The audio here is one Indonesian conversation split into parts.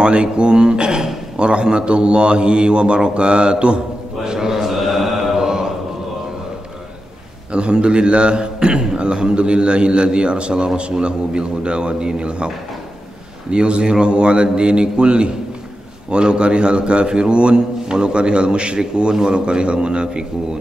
عليكم ورحمة الله وبركاته الحمد لله الحمد لله الذي أرسل رسوله بالهدى ودين الحق ليظهره على الدين كله ولو كره الكافرون ولو كره المشركون ولو كره المنافقون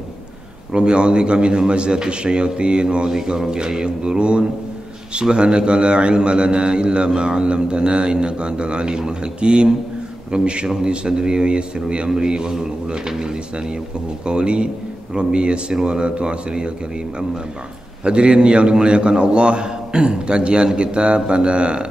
ربي أعوذك بك من همزات الشياطين وأعوذك ربي أن يحضرون Subhanaka la ilma lana illa ma 'allamtana innaka antal alimul hakim. Rabbi shrah li sadri wa yassir li amri wa hlul 'uqdatam min lisani yafqahu qawli. Rabbi yassir wa la tu'sir ya karim. Amma ba'd. Hadirin yang dimuliakan Allah, kajian kita pada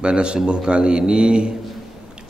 pada subuh kali ini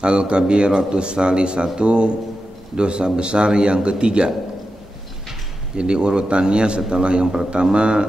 Al-Kabiratus Salisatu dosa besar yang ketiga. Jadi urutannya setelah yang pertama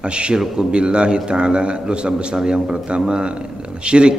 asyirku billahi ta'ala dosa besar yang pertama adalah syirik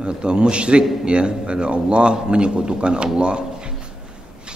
atau musyrik ya pada Allah menyekutukan Allah.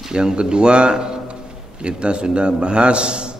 Yang kedua kita sudah bahas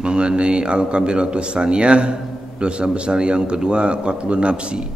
mengenai al-kabiratus saniyah dosa besar yang kedua qatlun nafsi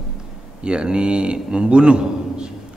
yakni membunuh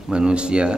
manusia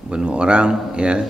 bunuh orang ya.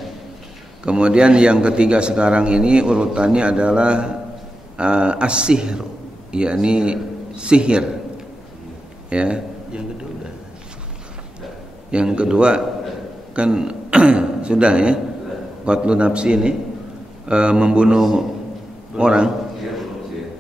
Kemudian yang ketiga sekarang ini urutannya adalah uh, as-sihr yakni sihir. Ya. Yang kedua yang kedua kan sudah ya. Qatlu nafsi ini uh, membunuh belum, orang.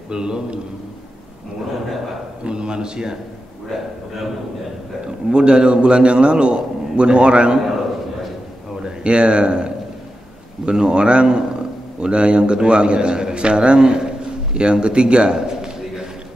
Belum membunuh manusia. Buddha bulan yang lalu bunuh orang. oh, ya. Bunuh orang udah yang kedua kita. sekarang yang ketiga.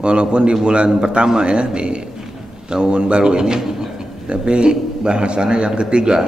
Walaupun di bulan pertama ya di tahun baru ini tapi bahasannya yang ketiga.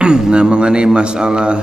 Nah mengenai masalah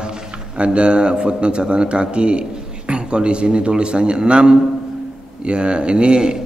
ada footnote catatan kaki kondisi ini tulisannya 6 ya ini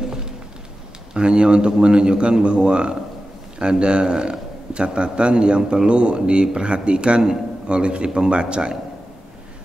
hanya untuk menunjukkan bahwa ada catatan yang perlu diperhatikan oleh si pembaca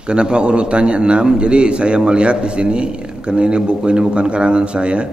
Kenapa urutannya 6? Jadi saya melihat di sini karena ini buku ini bukan karangan saya.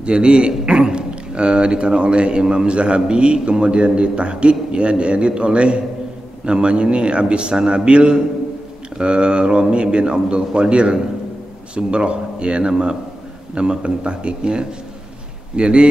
Jadi uh, dikarang oleh Imam Zahabi, kemudian ditahkik ya diedit oleh namanya ini Abis Sanabil uh, Romi bin Abdul Qadir Subroh ya nama nama pentahkiknya. Jadi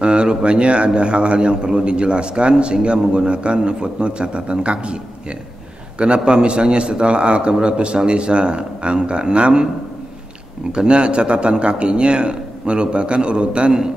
uh, rupanya ada hal-hal yang perlu dijelaskan sehingga menggunakan footnote catatan kaki ya. Kenapa misalnya setelah Al-Kabratus Salisa angka 6 Karena catatan kakinya merupakan urutan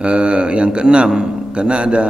eh, yang keenam. Karena ada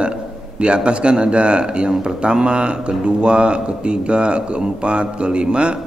di atas kan ada yang pertama, kedua, ketiga, keempat, kelima.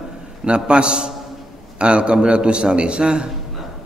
Nah pas Al-Kabratus Salisa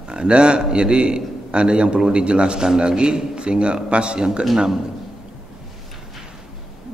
ada jadi ada yang perlu dijelaskan lagi sehingga pas yang keenam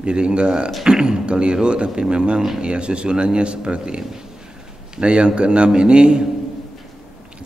jadi enggak keliru tapi memang ya susunannya seperti ini. Nah yang keenam ini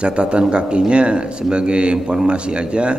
catatan kakinya sebagai informasi aja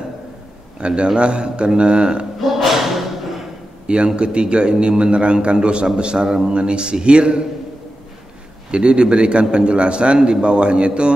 adalah karena yang ketiga ini menerangkan dosa besar mengenai sihir. Jadi diberikan penjelasan di bawahnya itu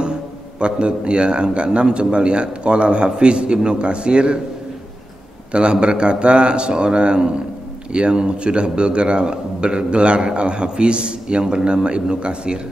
ya angka 6 coba lihat qala al-hafiz Ibnu Kasir telah berkata seorang yang sudah bergelar, bergelar Al-Hafiz yang bernama Ibnu Katsir.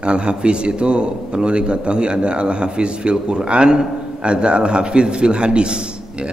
Al-Hafiz itu perlu diketahui ada Al-Hafiz fil Quran, ada Al-Hafiz fil hadis ya.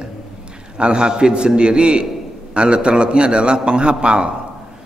Al-Hafiz sendiri alat terleknya adalah penghafal.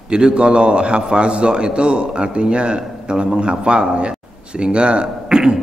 Jadi kalau hafazo itu artinya telah menghafal ya. Sehingga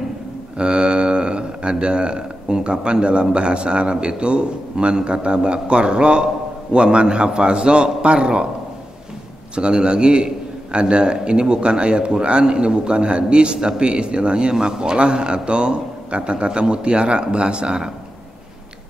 eh, ada ungkapan dalam bahasa Arab itu man kataba qarra wa man hafazo parro sekali lagi ada ini bukan ayat Quran ini bukan hadis tapi istilahnya makolah atau kata-kata mutiara bahasa Arab.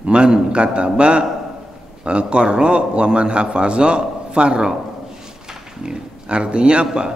Man kataba korro e, wa man hafazo farro artinya apa?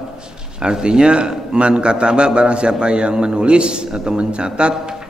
Artinya man kataba barang siapa yang menulis atau mencatat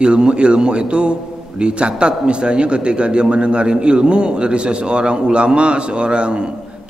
ilmu-ilmu itu dicatat misalnya ketika dia mendengarin ilmu dari seseorang ulama, seorang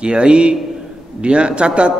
kiai, dia catat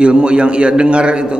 ilmu yang ia dengar itu.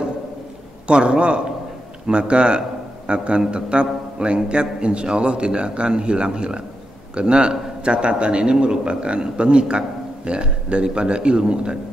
Korro maka akan tetap lengket insya Allah tidak akan hilang-hilang. Karena catatan ini merupakan pengikat ya daripada ilmu tadi.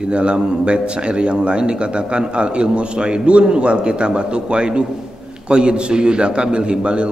Di dalam bait syair yang lain dikatakan al ilmu saidun wal kitabatu qaiduh qayyid suyudaka bil hibalil.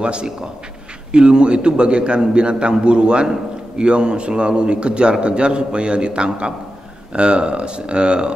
Ilmu itu bagaikan binatang buruan yang selalu dikejar-kejar supaya ditangkap. Uh, uh,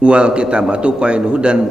wal kitabatu dan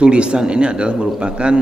tulisan ini adalah merupakan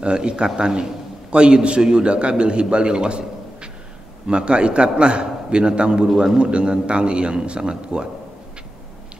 uh, ikatannya. Qayyid suyudaka bil hibalil. Maka ikatlah binatang buruanmu dengan tali yang sangat kuat.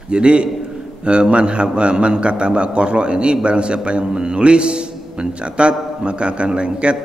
Jadi eh, man, eh, man ini barang siapa yang menulis, mencatat maka akan lengket,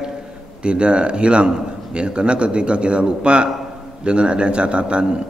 tidak hilang. Ya, karena ketika kita lupa dengan ada catatan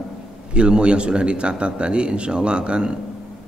ilmu yang sudah dicatat tadi, insya Allah akan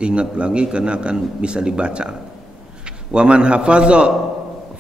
ingat lagi karena akan bisa dibaca. Waman hafazo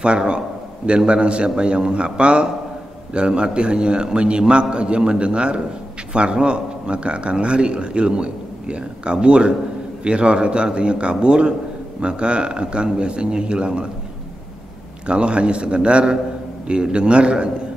farro dan barang siapa yang menghafal dalam arti hanya menyimak aja mendengar farro maka akan lari lah ilmu ya kabur firor itu artinya kabur maka akan biasanya hilang lagi kalau hanya sekedar didengar aja.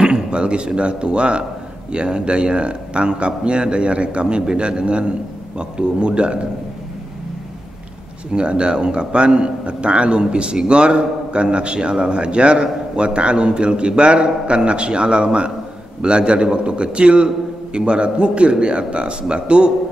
Apalagi sudah tua ya daya tangkapnya daya rekamnya beda dengan waktu muda. Sehingga ada ungkapan ta'alum pisigor kan naksi alal hajar wa ta'alum fil kibar kan naksi alal ma. Belajar di waktu kecil ibarat mukir di atas batu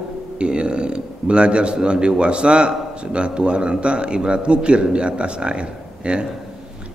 belajar sudah dewasa sudah tua renta ibarat mukir di atas air ya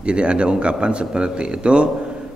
jadi ada ungkapan seperti itu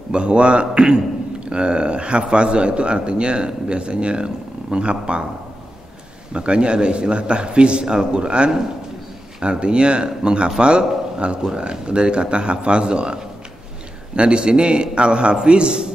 bahwa eh, hafazah itu artinya biasanya menghafal. Makanya ada istilah tahfiz Al-Quran artinya menghafal Al-Quran. Dari kata hafazah nah di sini al-hafiz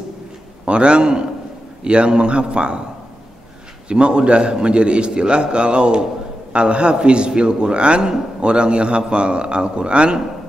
orang yang menghafal. Cuma udah menjadi istilah kalau al-hafiz fil Quran, orang yang hafal Al-Quran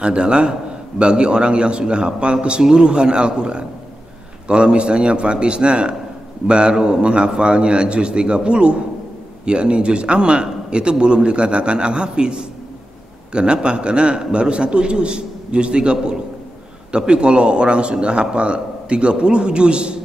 adalah bagi orang yang sudah hafal keseluruhan Al-Quran. Kalau misalnya Fatisna baru menghafalnya juz 30, yakni juz amma, itu belum dikatakan al-hafiz. Kenapa? Karena baru satu juz, juz 30. Tapi kalau orang sudah hafal 30 juz,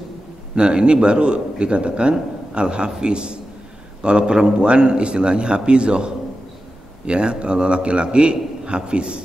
nah ini baru dikatakan al-hafiz. Kalau perempuan istilahnya hafizoh. Ya, kalau laki-laki hafiz.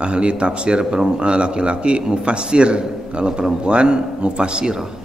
Ahli tafsir eh, laki-laki mufassir, kalau perempuan mufassirah.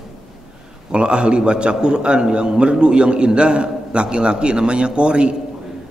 Kalau ahli baca Quran yang merdu yang indah laki-laki namanya qori.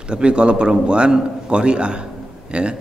Tapi kalau perempuan qoriah ya.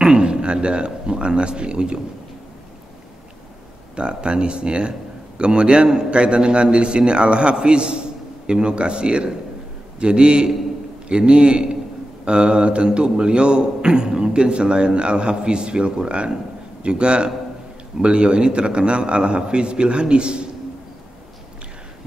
Ada muannas di ujung. Tak tanisnya ya. Kemudian kaitan dengan di sini Al-Hafiz Ibnu Kasir. Jadi ini uh, tentu beliau mungkin selain Al-Hafiz fil Quran juga beliau ini terkenal Al-Hafiz fil hadis.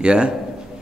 Ya,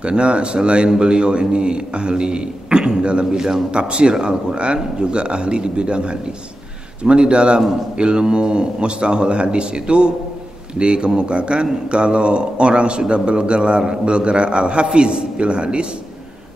karena selain beliau ini ahli dalam bidang tafsir Al-Quran juga ahli di bidang hadis. Cuma di dalam ilmu mustahil hadis itu dikemukakan kalau orang sudah bergelar bergerak al hafiz fil hadis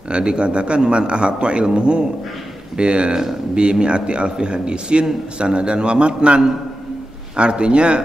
uh, dikatakan man ahata ilmuhu bi, mi'ati alfi hadisin sanadan wa matnan. Artinya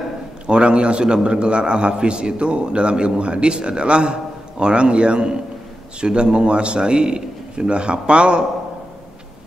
orang yang sudah bergelar al hafiz itu dalam ilmu hadis adalah orang yang sudah menguasai sudah hafal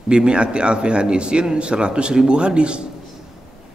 mi'ati alfi hadisin 100 ribu hadis.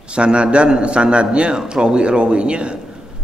Sanadan sanadnya rawi-rawinya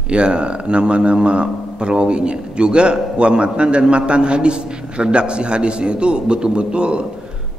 ya nama-nama perawinya. Juga wamatan dan matan hadis. Redaksi hadisnya itu betul-betul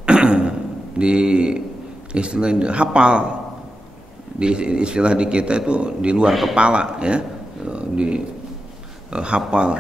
di istilah hafal di istilah di kita itu di luar kepala ya di uh, hafal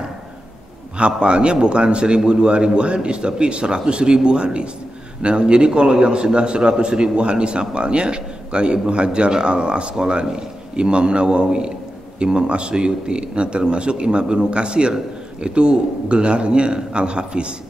hafalnya bukan seribu dua ribu hadis tapi seratus ribu hadis Nah, jadi kalau yang sudah seratus ribu hadis hafalnya kayak Ibnu Hajar Al Asqalani, Imam Nawawi, Imam Asyuyuti. Nah, termasuk Imam Ibnu Kasir itu gelarnya Al-Hafiz.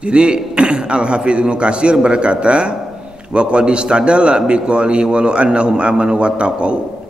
Jadi Al-Hafiz Ibnu Kasir berkata, "Wa qad istadalla biqoulihi walau annahum amanu wattaqau."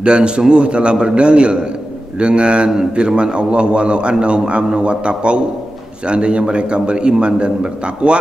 Dan sungguh telah berdalil dengan firman Allah walau annahum amanu wattaqau seandainya mereka beriman dan bertakwa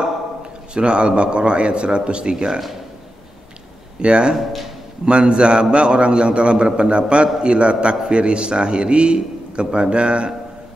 surah Al-Baqarah ayat 103 ya manzahaba orang yang telah berpendapat ila takfiris sahiri kepada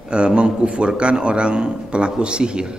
e, mengkufurkan orang pelaku sihir.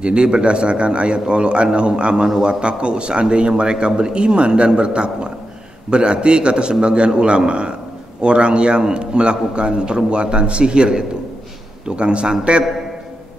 Jadi berdasarkan ayat Allah annahum amanu wa seandainya mereka beriman dan bertakwa. Berarti kata sebagian ulama orang yang melakukan perbuatan sihir itu tukang santet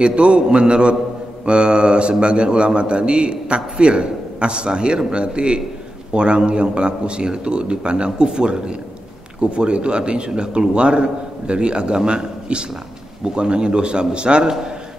itu menurut e, sebagian ulama tadi takfir as-sahir berarti orang yang pelaku sihir itu dipandang kufur dia. Kufur itu artinya sudah keluar dari agama Islam. Bukan hanya dosa besar.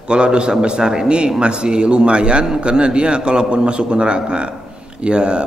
Kalau dosa besar ini masih lumayan karena dia kalaupun masuk ke neraka ya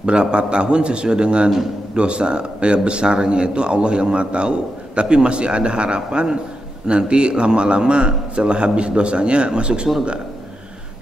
berapa tahun sesuai dengan dosa ya besarnya itu Allah yang Maha tahu, tapi masih ada harapan nanti lama-lama setelah habis dosanya masuk surga.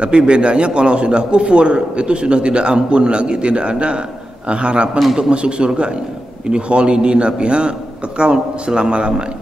Tapi bedanya kalau sudah kufur itu sudah tidak ampun lagi, tidak ada uh, harapan untuk masuk surganya. Ini khalidina fiha kekal selama-lamanya.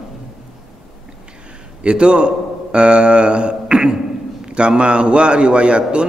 Itu uh, kama huwa riwayatun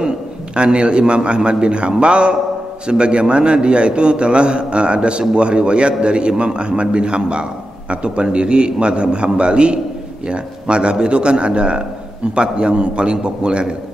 anil Imam Ahmad bin Hambal sebagaimana dia itu telah uh, ada sebuah riwayat dari Imam Ahmad bin Hambal atau pendiri madhab Hambali ya madhab itu kan ada empat yang paling populer itu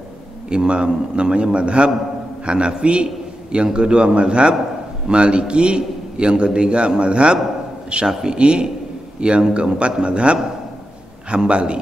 imam namanya madhab Hanafi yang kedua madhab Maliki yang ketiga madhab Syafi'i. Yang keempat madhab Hambali.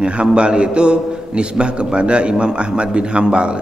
Nah, Hambali itu nisbah kepada Imam Ahmad bin Hambal.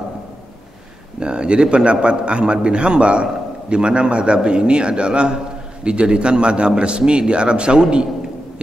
Nah jadi pendapat Ahmad bin Hambal di mana madhab ini adalah dijadikan madhab resmi di Arab Saudi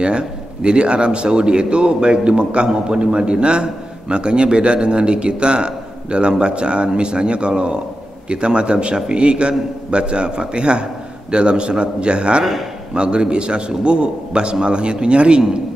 ya. Jadi Arab Saudi itu baik di Mekah maupun di Madinah Makanya beda dengan di kita dalam bacaan. Misalnya kalau kita madhab syafi'i kan baca fatihah dalam surat jahar maghrib isya subuh basmalahnya itu nyaring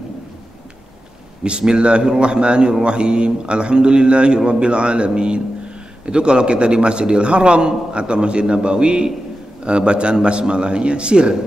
Bismillahirrahmanirrahim Alhamdulillahirabbil alamin itu kalau kita di Masjidil Haram atau Masjid Nabawi eh, bacaan basmalahnya sir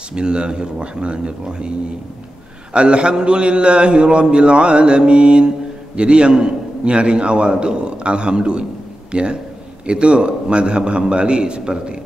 Bismillahirrahmanirrahim Alhamdulillahi Rabbil Alamin. Jadi yang nyaring awal tuh Alhamdulillah. Ya. Itu madhab hambali seperti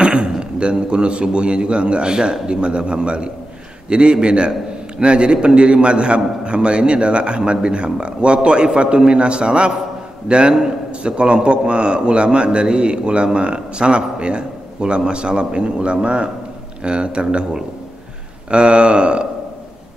dan kunut subuhnya juga enggak ada di madhab hambali. Jadi beda. Nah, jadi pendiri madhab hambali ini adalah Ahmad bin Hambal. Wa ta'ifatun minas salaf dan sekelompok ulama dari ulama salaf ya. Ulama salaf ini ulama eh, terdahulu. Eh,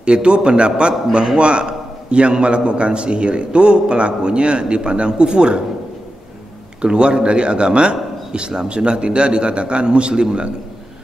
itu pendapat bahwa yang melakukan sihir itu pelakunya dipandang kufur keluar dari agama Islam. Sudah tidak dikatakan muslim lagi.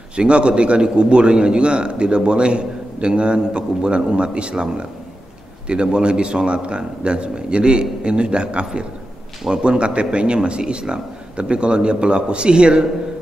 Sehingga ketika dikuburnya juga tidak boleh dengan pekuburan umat Islam lagi. Tidak boleh disolatkan dan sebagainya. Jadi ini sudah kafir. Walaupun KTP-nya masih Islam. Tapi kalau dia pelaku sihir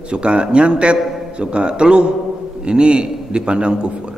suka nyantet suka teluh ini dipandang kufur.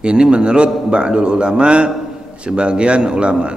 Ini menurut ba'dul ulama sebagian ulama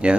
ya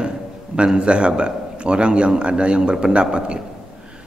manzahaba orang yang ada yang berpendapat gitu.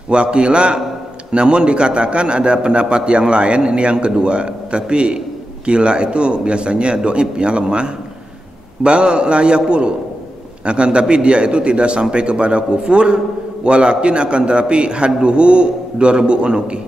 Wakila namun dikatakan ada pendapat yang lain ini yang kedua. Tapi kila itu biasanya doib ya lemah. Bal layakuru akan tapi dia itu tidak sampai kepada kufur walakin akan tapi hadduhu dorbu unuki.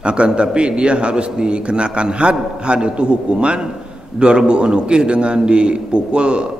Akan tapi dia harus dikenakan had had itu hukuman dorbu unukih dengan dipukul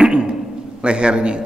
lehernya.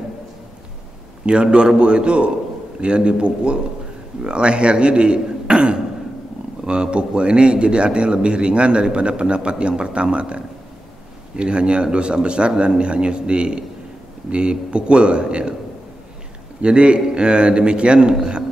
Ya dorbu itu dia dipukul lehernya di pukul ini jadi artinya lebih ringan daripada pendapat yang pertama tadi. Jadi hanya dosa besar dan hanya di dipukul ya. Jadi eh, demikian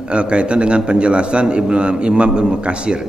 eh, kaitan dengan penjelasan Ibnu Imam Ibnu Kasir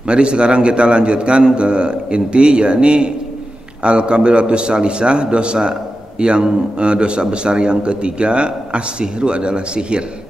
Mari sekarang kita lanjutkan ke inti yakni al-kabiratus salisah dosa yang e, dosa besar yang ketiga as-sihru adalah sihir.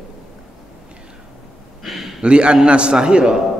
Li'anna sahira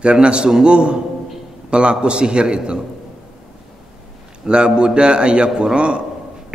karena sungguh pelaku sihir itu la buddha ayakura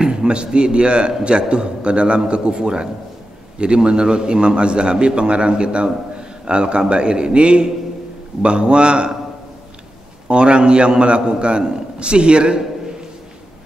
mesti dia jatuh ke dalam kekufuran. Jadi menurut Imam Az-Zahabi pengarang kitab Al-Kabair ini bahwa orang yang melakukan sihir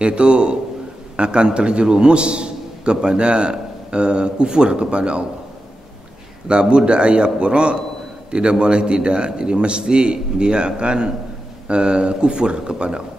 itu akan terjerumus kepada uh, kufur kepada Allah. La budda ayyakura tidak boleh tidak. Jadi mesti dia akan uh, kufur kepada Allah.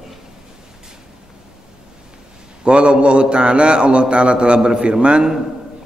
Kalau Allah Ta'ala Allah Ta'ala telah berfirman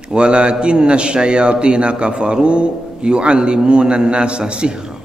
walakinna syayatina kafaru yu'allimuna nasa sihra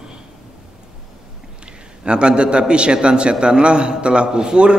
akan tetapi setan-setanlah telah kufur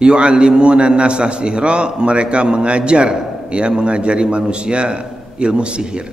yu'allimuna nasa sihra mereka mengajar ya mengajari manusia ilmu sihir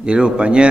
jadi rupanya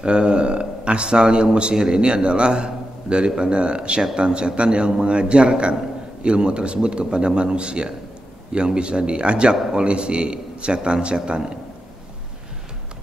eh, asal ilmu sihir ini adalah daripada setan-setan yang mengajarkan ilmu tersebut kepada manusia yang bisa diajak oleh si setan-setan.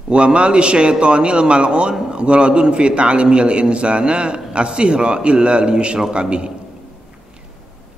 Wa mali syaitanil mal'un gharadun fi ta'limil insana asihra illa liyushraka bihi.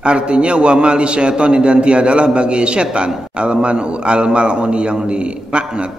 Artinya wa mali dan tiadalah bagi setan alman al mal'uni yang dilaknat.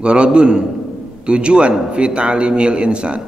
Gharadun tujuan fi ta'limil insan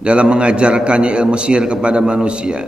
dalam mengajarkannya ilmu sihir kepada manusia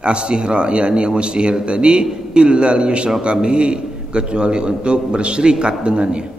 as-sihra yakni ilmu sihir tadi illa liyusyraka kecuali untuk berserikat dengannya.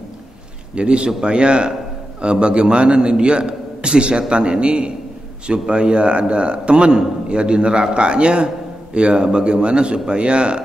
Jadi supaya uh, bagaimana nih dia si setan ini supaya ada teman ya di nerakanya ya bagaimana supaya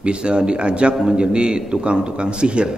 bisa diajak menjadi tukang-tukang sihir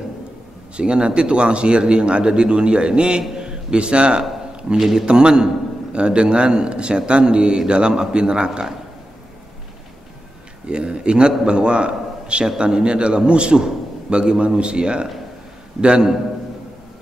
sehingga nanti tukang sihir yang ada di dunia ini bisa menjadi teman uh, dengan setan di dalam api neraka. Ya, ingat bahwa setan ini adalah musuh bagi manusia dan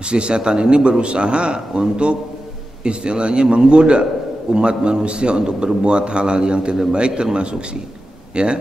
si setan ini berusaha untuk istilahnya menggoda umat manusia untuk berbuat hal-hal yang tidak baik termasuk si ya.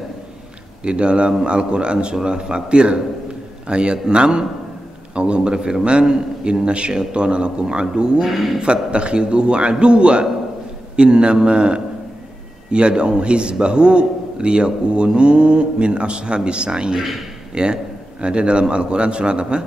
Di dalam Al-Qur'an surah Fatir ayat 6 Allah berfirman inna syaitana lakum aduwwun fattakhidhuhu aduwwa. Innama yad'u hizbahu liyakunu min ashabis sa'ir. Ya ada dalam Al-Qur'an surat apa?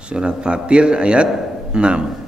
Surat Fatir ayat 6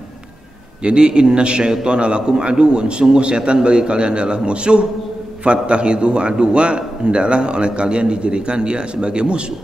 jadi inna syaitana lakum aduun sungguh setan bagi kalian adalah musuh. Fattahiduhu aduwa hendaklah oleh kalian dijadikan dia sebagai musuh.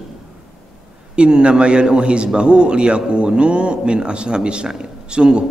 Innama yad'u hizbahu liyakunu min ashabis sa'ir. Sungguh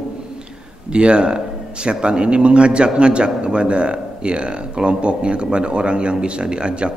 dia setan ini mengajak-ngajak kepada ya kelompoknya kepada orang yang bisa diajak.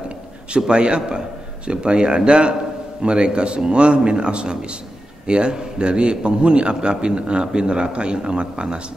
Supaya apa? Supaya ada mereka semua min ashabis ya dari penghuni api-api api neraka yang amat panas.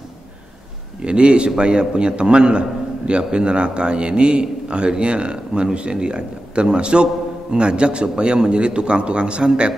Jadi supaya punya teman lah di api nerakanya ini akhirnya manusia diajak. Termasuk mengajak supaya menjadi tukang-tukang santet.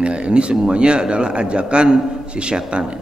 Nah ini semuanya adalah ajakan si setan.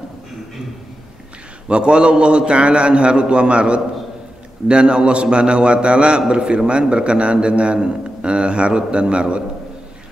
Wa qala Allah taala an Harut wa Marut. Dan Allah Subhanahu wa taala berfirman berkenaan dengan uh, Harut dan Marut.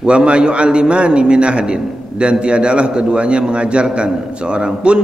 Wa ma yu'allimani min ahadin dan tiadalah keduanya mengajarkan seorang pun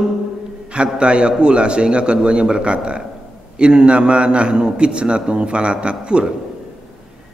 hatta yakula sehingga keduanya berkata innama nahnu fitnatun fala takfur.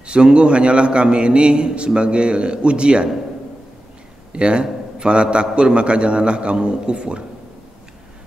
Sungguh hanyalah kami ini sebagai ujian. Ya fala takfur maka janganlah kamu kufur.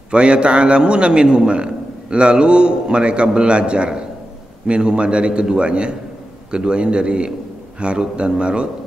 Fa yata'alamuna minhuma Lalu mereka belajar minhuma dari keduanya, keduanya dari Harut dan Marut,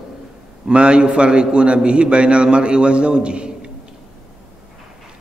ma yufarriquna bihi bainal mar'i wa zawji.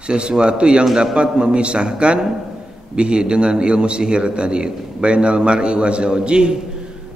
Sesuatu yang dapat memisahkan bihi dengan ilmu sihir tadi itu, bainal mar'i wa zawji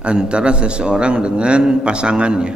antara seseorang dengan pasangannya.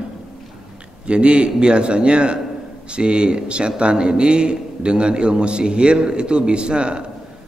Jadi biasanya si setan ini dengan ilmu sihir itu bisa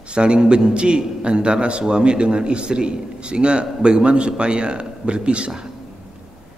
saling benci antara suami dengan istri sehingga bagaimana supaya berpisah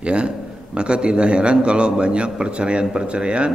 ya maka tidak heran kalau banyak perceraian-perceraian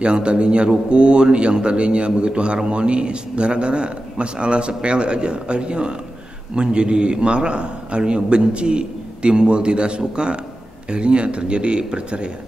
yang tadinya rukun yang tadinya begitu harmonis gara-gara masalah sepele aja akhirnya menjadi marah akhirnya benci timbul tidak suka akhirnya terjadi perceraian.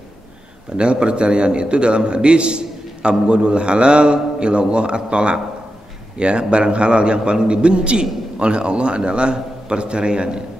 Padahal perceraian itu dalam hadis abghadul halal ilallah at-talaq. Ya barang halal yang paling dibenci oleh Allah adalah perceraiannya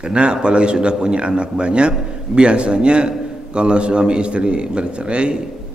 karena apalagi sudah punya anak banyak biasanya kalau suami istri bercerai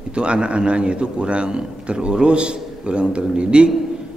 itu anak-anaknya itu kurang terurus kurang terdidik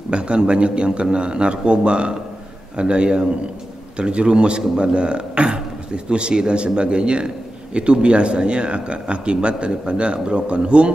bahkan banyak yang kena narkoba ada yang terjerumus kepada prostitusi dan sebagainya itu biasanya akibat daripada broken home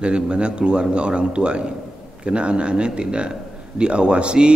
daripada keluarga orang tuanya. Karena anak-anaknya tidak diawasi,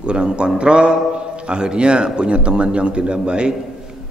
kurang kontrol, akhirnya punya teman yang tidak baik.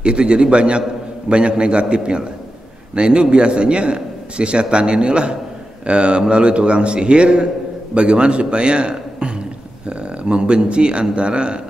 Itu jadi banyak banyak negatifnya lah. Nah ini biasanya si setan inilah e, melalui tukang sihir bagaimana supaya e, membenci antara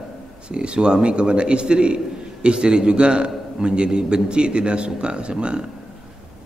si suami kepada istri, istri juga menjadi benci tidak suka sama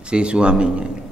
si suaminya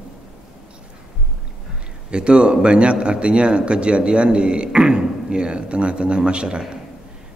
itu banyak artinya kejadian di ya tengah-tengah masyarakat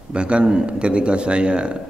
bahkan ketika saya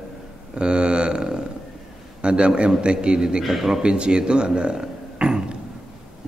eh, ada MTQ di tingkat provinsi itu ada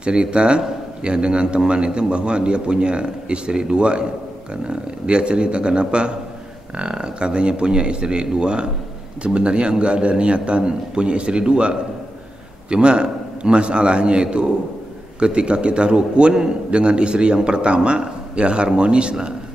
cerita ya dengan teman itu bahwa dia punya istri dua ya. Karena dia cerita kenapa nah, katanya punya istri dua. Sebenarnya enggak ada niatan punya istri dua. Cuma masalahnya itu ketika kita rukun dengan istri yang pertama ya harmonis lah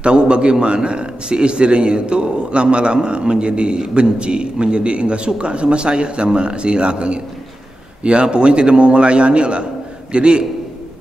tahu bagaimana si istrinya itu lama-lama menjadi benci menjadi enggak suka sama saya sama si laki itu. Ya pokoknya tidak mau melayani lah. Jadi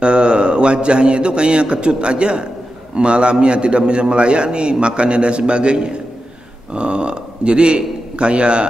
e, wajahnya itu kayaknya kecut aja. Malamnya tidak bisa melayani makannya dan sebagainya. E, jadi kayak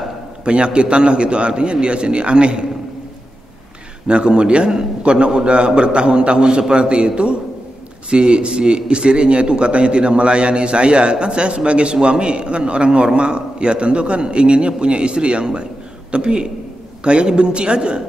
penyakitan lah gitu. Artinya dia sendiri aneh. Nah kemudian karena udah bertahun-tahun seperti itu si si istrinya itu katanya tidak melayani saya kan saya sebagai suami kan orang normal ya tentu kan inginnya punya istri yang baik. Tapi kayaknya benci aja.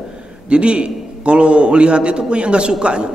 Jadi kalau lihat itu punya nggak suka aja.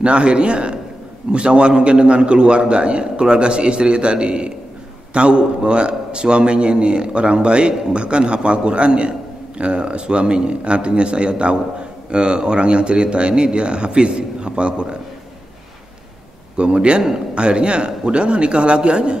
Nah akhirnya musyawarah mungkin dengan keluarganya keluarga si istri tadi tahu bahwa suaminya ini orang baik bahkan hafal Quran ya uh, suaminya. Artinya saya tahu uh, orang yang cerita ini dia hafiz hafal Quran kemudian akhirnya udahlah nikah lagi aja.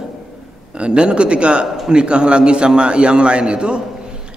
Eh, dan ketika nikah lagi sama yang lain itu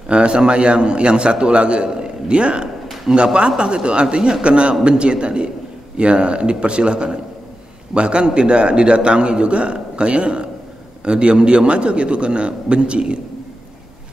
uh, sama yang yang satu lagi dia nggak apa-apa gitu. Artinya kena benci tadi ya dipersilahkan bahkan tidak didatangi juga kayak uh, diam-diam aja gitu kena benci gitu.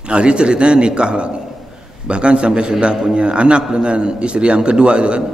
akhirnya ceritanya nikah lagi. Bahkan sampai sudah punya anak dengan istri yang kedua itu kan.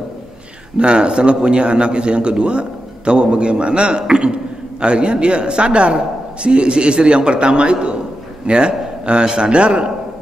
Nah setelah punya anak istri yang kedua tahu bagaimana akhirnya dia sadar si, si istri yang pertama itu ya uh, sadar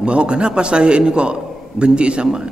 bahwa kenapa saya ini kok benci sama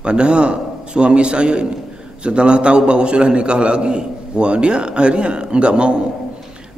padahal suami saya ini setelah tahu bahwa sudah nikah lagi wah dia akhirnya enggak mau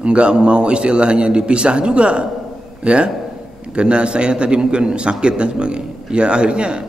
enggak mau istilahnya dipisah juga ya karena saya tadi mungkin sakit dan sebagainya. Ya akhirnya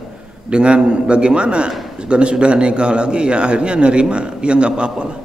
dengan bagaimana karena sudah nikah lagi ya akhirnya nerima ya nggak apa-apa lah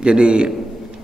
jadi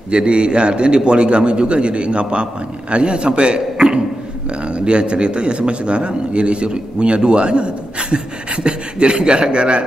jadi ya artinya di poligami juga jadi nggak apa-apanya akhirnya sampai nah, dia cerita ya sampai sekarang jadi istri punya dua aja gitu. jadi gara-gara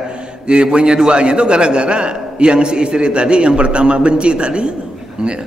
jadi punya duanya itu gara-gara yang si istri tadi yang pertama benci tadi itu ya.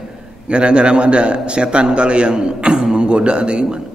gara-gara ada setan kali yang menggoda atau gimana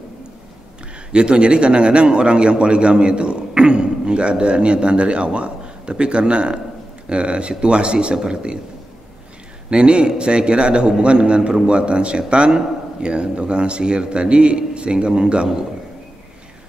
Gitu. Jadi kadang-kadang orang yang poligami itu nggak ada niatan dari awal, tapi karena e, situasi seperti itu. Nah ini saya kira ada hubungan dengan perbuatan setan, ya tukang sihir tadi sehingga mengganggu.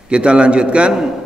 Kita lanjutkan.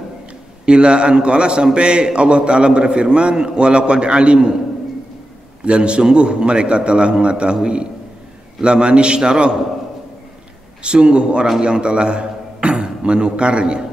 Ila anqala sampai Allah taala berfirman walaqad alimu. Dan sungguh mereka telah mengetahui lamanishtarahu sungguh orang yang telah menukarnya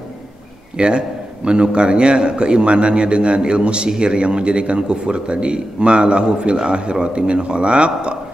ya menukarnya keimanannya dengan ilmu sihir yang menjadikan kufur tadi malahu fil akhirati min khalaq.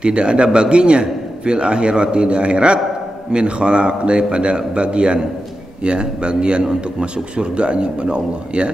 Tidak ada baginya fil akhirati di akhirat min khalaq daripada bagian ya bagian untuk masuk surganya pada Allah ya.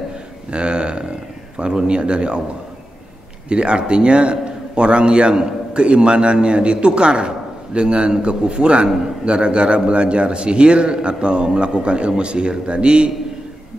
E, farunia dari Allah. Jadi artinya orang yang keimanannya ditukar dengan kekufuran gara-gara belajar sihir atau melakukan ilmu sihir tadi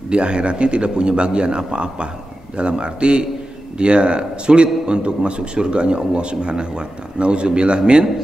di akhiratnya tidak punya bagian apa-apa dalam arti dia sulit untuk masuk surganya Allah Subhanahu wa taala. Nauzubillah min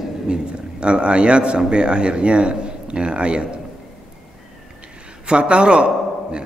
al ayat sampai akhirnya ya, ayat. Fataro ya,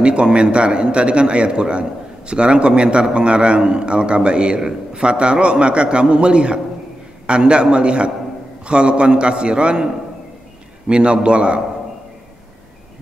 ini komentar ini tadi kan ayat Quran. Sekarang komentar pengarang Al-Kabair. Fataro maka kamu melihat Anda melihat khalqan kasiran minad dolal.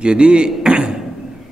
Jadi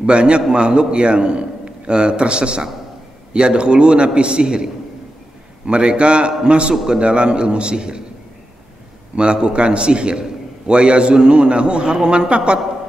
banyak makhluk yang e, tersesat. Yadkhuluna fi sihri. mereka masuk ke dalam ilmu sihir. Melakukan sihir. Wa yazunnunahu haruman pakot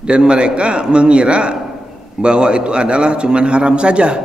dan mereka mengira bahwa itu adalah cuman haram saja.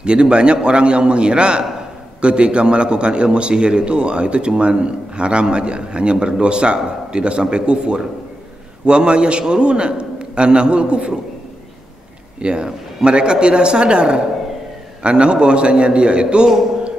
Jadi banyak orang yang mengira ketika melakukan ilmu sihir itu ah, itu cuman haram aja hanya berdosa tidak sampai kufur. Wa annahu kufru ya mereka tidak sadar annahu bahwasanya dia itu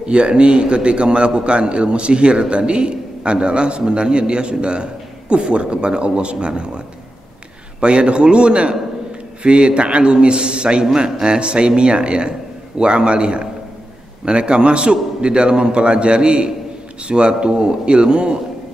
yakni ketika melakukan ilmu sihir tadi adalah sebenarnya dia sudah kufur kepada Allah Subhanahu wa taala. Fayadkhuluna fi ta'alumis saima eh, saimia ya wa amaliha. Mereka masuk di dalam mempelajari suatu ilmu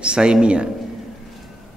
saimia.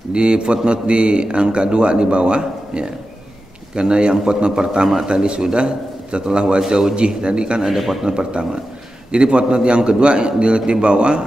Di footnote di angka 2 di bawah ya. Karena yang footnote pertama tadi sudah setelah wajah ujih tadi kan ada footnote pertama. Jadi footnote yang kedua di, di bawah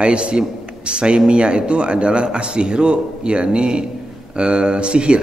aisim saimia itu adalah asihru yakni uh, sihir.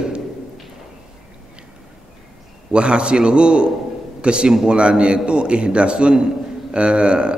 Wahasiluhu kesimpulannya itu ihdasun uh,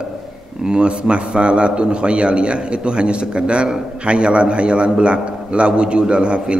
masalatun khayaliyah itu hanya sekedar hayalan-hayalan belak la wujudal hafil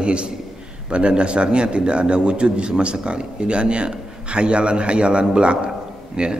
pada dasarnya tidak ada wujud sama sekali. Jadi hanya hayalan-hayalan belaka ya.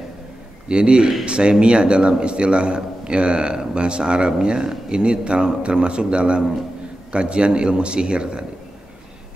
Jadi saimia dalam istilah ya, bahasa Arabnya ini termasuk dalam kajian ilmu sihir tadi.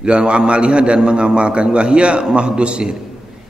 Dan amaliha dan mengamalkan wahya mahdus sihir.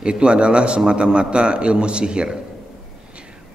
Itu adalah semata-mata ilmu sihir.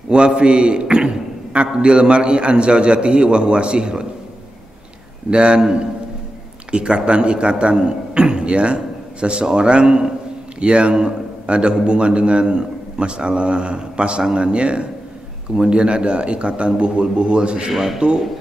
Wa fi akdil mar'i an zawjatihi wa huwa sihrun. Dan ikatan-ikatan ya seseorang yang ada hubungan dengan masalah pasangannya kemudian ada ikatan buhul-buhul sesuatu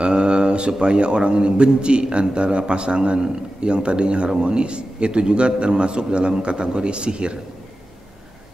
uh, supaya orang ini benci antara pasangan yang tadinya harmonis itu juga termasuk dalam kategori sihir.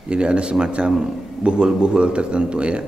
Jadi ada semacam buhul-buhul tertentu ya.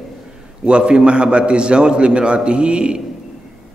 Wa fi mahabbati zawj limiratihi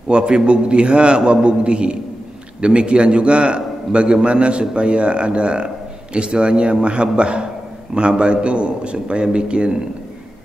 wa fi bugdiha wa bugdihi demikian juga bagaimana supaya ada istilahnya mahabbah. Mahabbah itu supaya bikin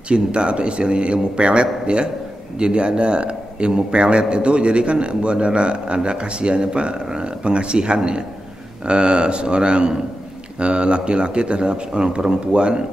cinta atau istilahnya ilmu pelet ya. Jadi ada ilmu pelet itu jadi kan buat ada ada kasihannya pak pengasihan ya. Uh, seorang eh, laki-laki uh, terhadap seorang perempuan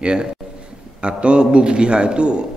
ya. Atau bugdiha itu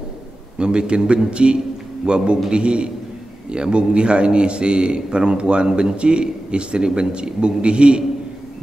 membuat benci buat bugdihi ya bugdiha ini si perempuan benci istri benci. Bugdihi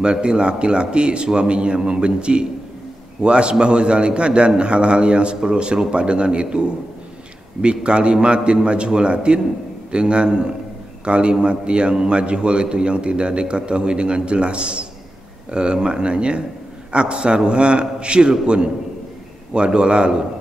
berarti laki-laki suaminya membenci. Wa asbahu zalika dan hal-hal yang serupa dengan itu bi kalimatin majhulatin dengan kalimat yang majhul itu yang tidak diketahui dengan jelas e, maknanya aksaruha syirkun wa dolalun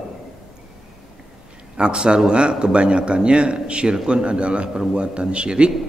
aksaruha kebanyakannya syirkun adalah perbuatan syirik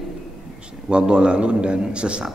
wa dolalun dan sesat.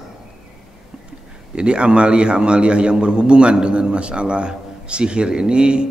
Jadi amaliah-amaliah yang berhubungan dengan masalah sihir ini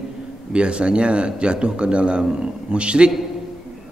biasanya jatuh ke dalam musyrik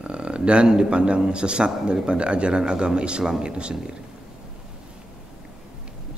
eh, dan dipandang sesat daripada ajaran agama Islam itu sendiri.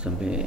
Sampai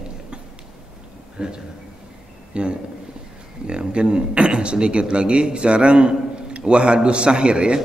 ya, ya mungkin sedikit lagi. Sekarang wahadus sahir ya.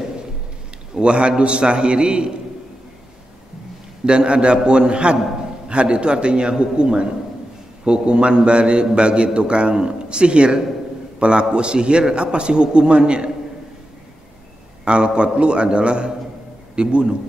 Wahadus sahiri dan adapun had. Had itu artinya hukuman. Hukuman bagi, bagi tukang sihir. Pelaku sihir apa sih hukumannya? Al qatlu adalah dibunuh.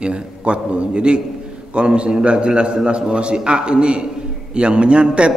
Ya qatlu. Jadi kalau misalnya sudah jelas-jelas bahwa si A ini yang menyantet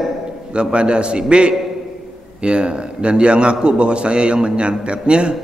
kepada si B ya dan dia ngaku bahwa saya yang menyantetnya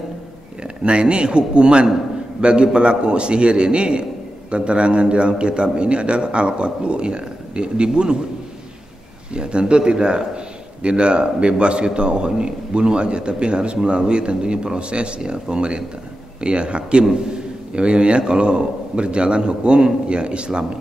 ya, nah ini hukuman bagi pelaku sihir ini keterangan dalam kitab ini adalah al-qatlu ya dibunuh. Ya tentu tidak tidak bebas kita oh ini bunuh aja tapi harus melalui tentunya proses ya pemerintah. Ya hakim ya, ya, ya kalau berjalan hukum ya Islam.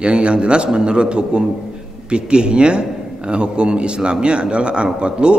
Yang yang jelas menurut hukum fikihnya eh, hukum Islamnya adalah al-qatlu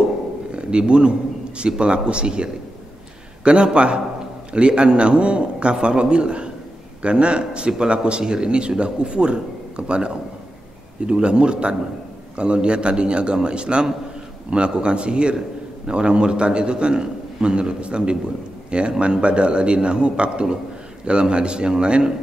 dibunuh si pelaku sihir. Kenapa? Li'annahu kafara billah karena si pelaku sihir ini sudah kufur kepada Allah. Jadi sudah murtad. Kalau dia tadinya agama Islam melakukan sihir, Nah, orang murtad itu kan menurut Islam dibunuh. Ya, man badal adinahu paktuluh. Dalam hadis yang lain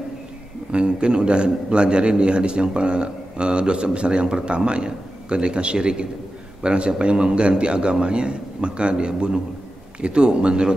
mungkin udah pelajari di hadis yang uh, dosa besar yang pertama ya, ketika syirik itu. Barang siapa yang mengganti agamanya, maka dia bunuh. Itu menurut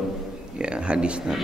ya hadis tadi.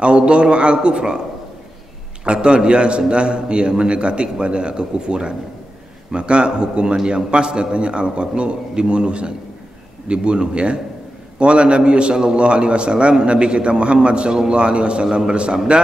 Audoro al kufra atau dia sudah ya mendekati kepada kekufuran. Maka hukuman yang pas katanya al qatlu dibunuh saja. Dibunuh ya. Qala Nabi sallallahu alaihi wasallam, Nabi kita Muhammad sallallahu alaihi wasallam bersabda,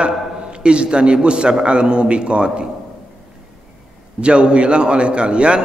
"Ijtanibus sab'al mubiqati." Jauhilah oleh kalian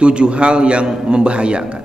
tujuh hal yang membahayakan.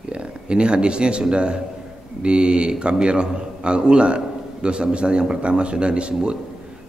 Ya, ini hadisnya sudah di Kabirah Al-Ula, dosa besar yang pertama sudah disebut.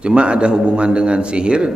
Cuma ada hubungan dengan sihir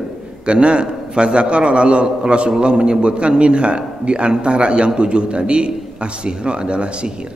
karena fazakar lalu Rasulullah menyebutkan minha di antara yang tujuh tadi asihro adalah sihir.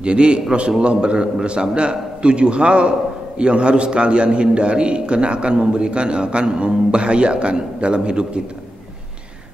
Jadi Rasulullah bersabda tujuh hal yang harus kalian hindari karena akan memberikan akan membahayakan dalam hidup kita.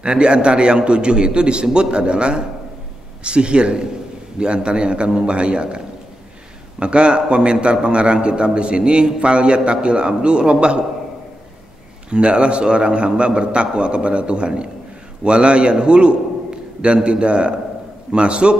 Nah di antara yang tujuh itu disebut adalah sihir di antara yang akan membahayakan. Maka komentar pengarang kitab di sini fal yatakil abdu robahu. Hendaklah seorang hamba bertakwa kepada Tuhannya. Wala yadhulu dan tidak masuk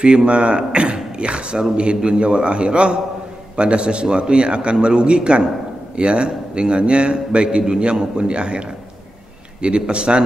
fima yakhsaru bihi dunya wal akhirah pada sesuatu yang akan merugikan ya dengannya baik di dunia maupun di akhirat. Jadi pesan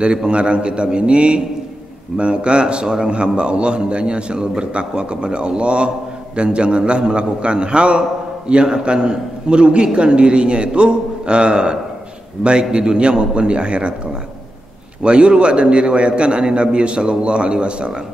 dari pengarang kitab ini maka seorang hamba Allah hendaknya selalu bertakwa kepada Allah dan janganlah melakukan hal yang akan merugikan dirinya itu uh, baik di dunia maupun di akhirat kelak. Wa yurwa dan diriwayatkan ani Nabi sallallahu alaihi wasallam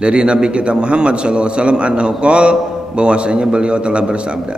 dari Nabi kita Muhammad SAW annahu qol bahwasanya beliau telah bersabda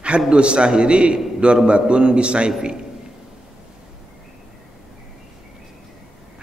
haddus sahiri dorbatun bisaifi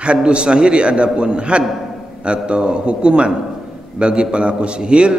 haddus sahiri adapun had atau hukuman bagi pelaku sihir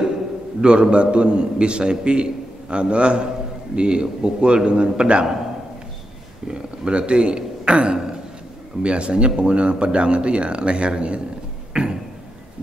dorbatun bisaifi adalah dipukul dengan pedang. Ya, berarti biasanya penggunaan pedang itu ya lehernya.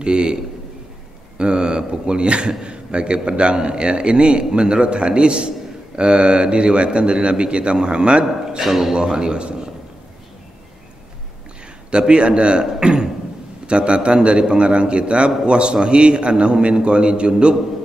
Di uh, pukulnya pakai pedang ya. Ini menurut hadis uh, diriwayatkan dari Nabi kita Muhammad Shallallahu Alaihi Wasallam tapi ada catatan dari pengarang kitab wasohi anahu min qali jundub?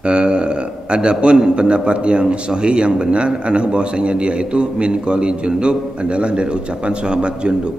Uh, adapun pendapat yang sahih yang benar anahu bahwasanya dia itu min qali jundub adalah dari ucapan sahabat jundub.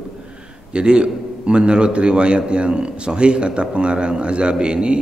Jadi menurut riwayat yang sahih kata pengarang Azabi ini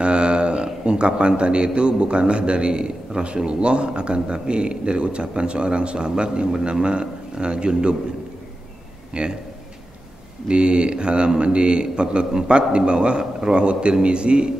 uh, ungkapan tadi itu bukanlah dari Rasulullah akan tapi dari ucapan seorang sahabat yang bernama uh, Jundub ya. Di halaman di potlot 4 di bawah Ruahu Tirmizi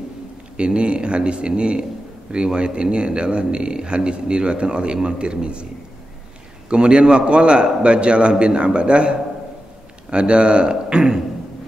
ini hadis ini riwayat ini adalah di hadis diriwayatkan oleh Imam Tirmizi. Kemudian waqala Bajalah bin Abadah ada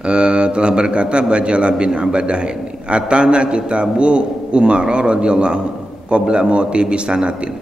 uh, telah berkata Bajalah bin Abadah ini atana kitabu Umar radhiyallahu qabla mauti bisanatin.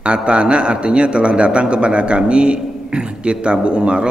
Atana artinya telah datang kepada kami kitab Umar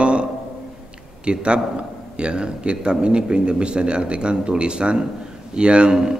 kitab ya kitab ini bisa diartikan tulisan yang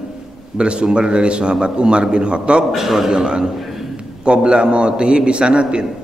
bersumber dari sahabat Umar bin Khattab radhiyallahu anhu qabla mautihi bisanatin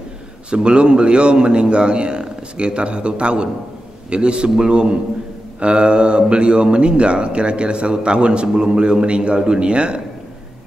sebelum beliau meninggalnya sekitar satu tahun. Jadi sebelum uh, beliau meninggal, kira-kira satu tahun sebelum beliau meninggal dunia,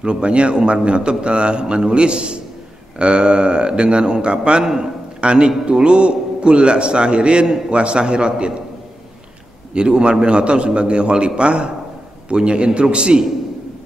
rupanya Umar bin Khattab telah menulis uh, dengan ungkapan anik tulu kulla sahirin wa sahiratin. Jadi Umar bin Khattab sebagai khalifah punya instruksi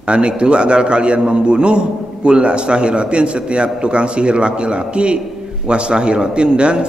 anik tulu agar kalian membunuh kulla sahiratin setiap tukang sihir laki-laki wasahiratin dan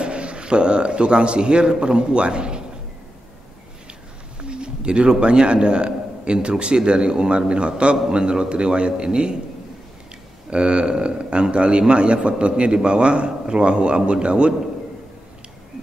tukang sihir perempuan. Jadi rupanya ada instruksi dari Umar bin Khattab menurut riwayat ini eh, angka 5 ya footnote di bawah ruahu Abu Dawud.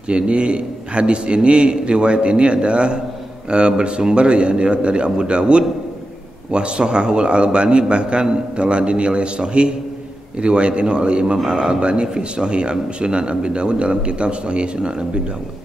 Jadi hadis ini riwayat ini adalah eh, bersumber ya dari Abu Dawud wasohahul albani bahkan telah dinilai sahih riwayat ini oleh Imam Al Albani fi Sahih Sunan Abi Dawud dalam kitab Sahih Sunan Abi Dawud.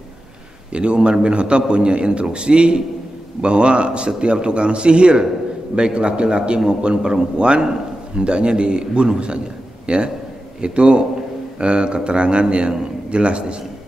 Jadi Umar bin Khattab punya instruksi bahwa setiap tukang sihir baik laki-laki maupun perempuan hendaknya dibunuh saja ya. Itu eh, keterangan yang jelas di sini.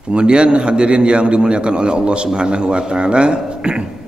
Kemudian hadirin yang dimuliakan oleh Allah Subhanahu wa taala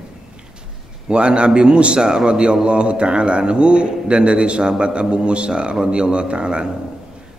wa an Abi Musa radhiyallahu taala anhu dan dari sahabat Abu Musa radhiyallahu taala anhu.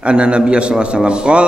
Anna Nabi sallallahu alaihi wasallam qol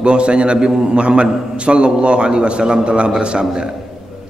bahwasanya Nabi Muhammad sallallahu alaihi wasallam telah bersabda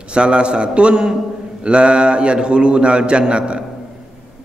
salah satun la yadkhulunal jannata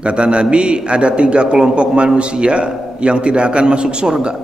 kata Nabi ada tiga kelompok manusia yang tidak akan masuk surga.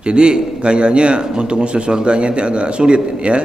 Jadi kayaknya untuk masuk surganya itu agak sulit ya.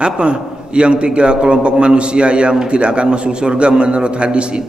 Apa yang tiga kelompok manusia yang tidak akan masuk surga menurut hadis ini?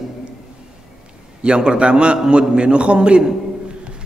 Yang pertama mudminu khomrin.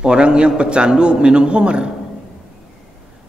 Orang yang pecandu minum homer.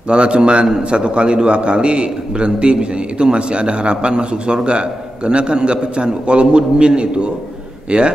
Kalau cuman satu kali dua kali berhenti misalnya itu masih ada harapan masuk surga. Karena kan nggak pecandu. Kalau mudmin itu ya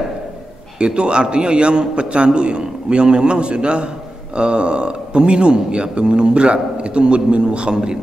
itu artinya yang pecandu yang yang memang sudah uh, peminum ya peminum berat itu mudmin khamrin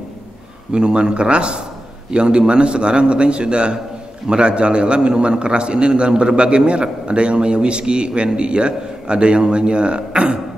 minuman keras yang di mana sekarang katanya sudah merajalela minuman keras ini dengan berbagai merek ada yang namanya whisky Wendy ya ada yang namanya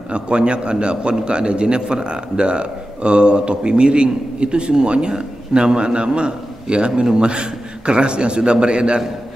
uh, konyak, ada vodka, ada Jennifer, ada uh, topi miring. Itu semuanya nama-nama ya minuman keras yang sudah beredar.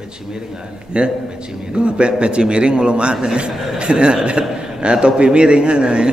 Peci miring ada. Ya. Peci miring. Pe peci miring belum ada. nah, topi miring ada ya.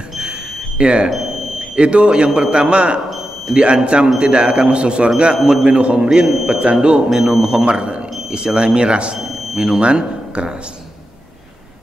ya. Itu yang pertama diancam tidak akan masuk surga mudminu khomrin pecandu minum homer istilahnya miras minuman keras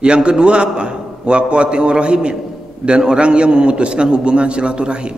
yang kedua apa wa rahimin dan orang yang memutuskan hubungan silaturahim.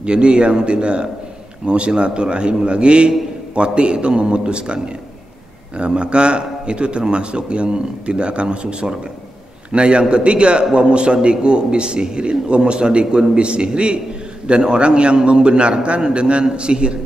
Jadi yang tidak mau silaturahim lagi qati itu memutuskannya. Nah, maka itu termasuk yang tidak akan masuk surga. Nah, yang ketiga wa musaddiqu bisihrin wa musaddiqun bisihri dan orang yang membenarkan dengan sihir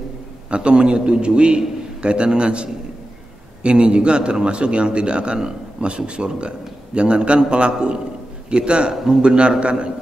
atau menyetujui kaitan dengan sihir. Ini juga termasuk yang tidak akan masuk surga. Jangankan pelakunya, kita membenarkan,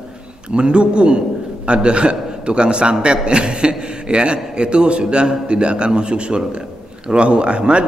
mendukung ada tukang santet ya, itu sudah tidak akan masuk surga. Rahu Ahmad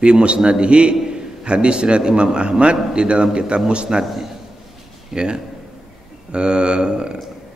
fi musnadihi hadis riwayat Imam Ahmad di dalam kitab musnadnya. Ya. Eh,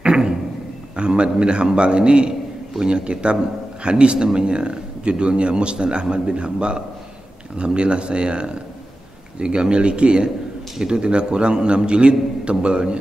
Ahmad bin Hambal ini punya kitab hadis namanya judulnya Musnad Ahmad bin Hambal. Alhamdulillah saya juga miliki ya itu tidak kurang 6 jilid tebalnya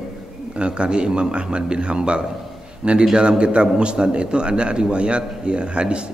uh, karya Imam Ahmad bin Hambal. Nah di dalam kitab Musnad itu ada riwayat ya hadis.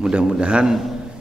Mudah-mudahan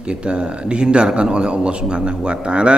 kita dihindarkan oleh Allah Subhanahu wa taala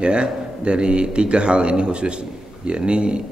ya dari tiga hal ini khususnya. yakni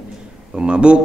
pemabuk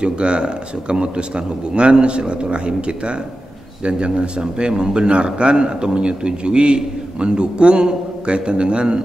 juga suka memutuskan hubungan silaturahim kita dan jangan sampai membenarkan atau menyetujui mendukung kaitan dengan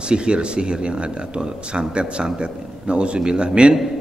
sihir-sihir uh, yang ada atau santet-santet. Nauzubillah min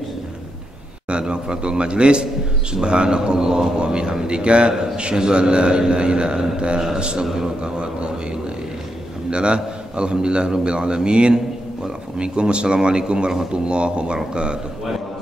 Waqfatul majlis. Subhanakallah wa bihamdika Asyhadu an la ilaha illa anta Astaghfiruka wa Alhamdulillah Alhamdulillah Rabbil Alamin. Wassalamualaikum warahmatullahi wabarakatuh